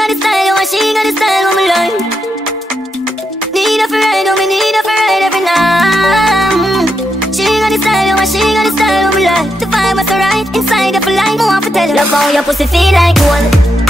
got the style, want she got the style, me like Need a ride, oh me need a ride every night. She got the style, want she got the style, me like The vibe was alright, inside of a light, more want to tell Love how your pussy feel like gold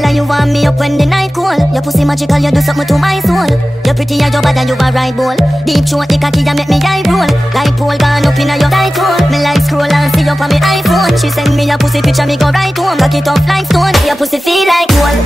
Girl, you want me up when the night cold? Your pussy magical, you do something to my soul. You pretty and you bad and you a right ball Deep throat, the cocky, you make me eye roll. Like pole gone up in your tight hole. Me like scroll and see up on me iPhone. She send me a pussy picture, me go right home. Cock it up like stone. Your pussy feel like gold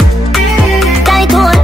Tight hole.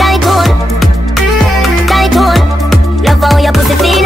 Tight hole. Tight hole. Love how your pussy feel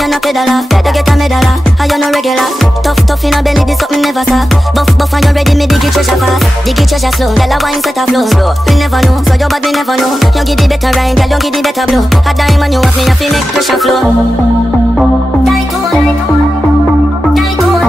you no pedaler better get a medaler, how you no regular? Tough, tough in a belly, this something never saw Buff, buff and you ready, me dig it treasure fast. Dig it treasure slow, Tell a wine set a flow slow We never know, so your bad we never know. You give the better rhyme, girl you give the better blow. A diamond you want, me, you feel make pressure flow. Tycoon, tycoon,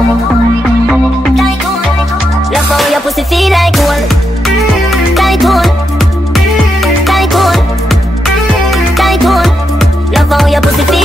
tycoon Love how your pussy feel like gold Tycoon, tycoon, tycoon Love how your pussy feel